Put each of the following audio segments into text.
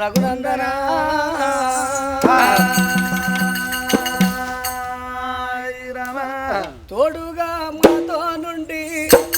రఘునందనా. తోడుగా మాతో నుండి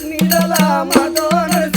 నీడలా మాతో నుండి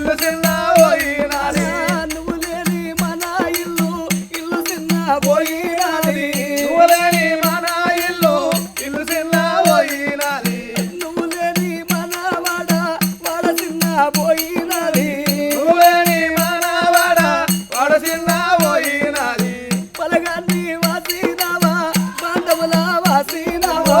జగన్ని వాసినావా బాంధవుల వాసినావా?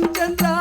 சந்தா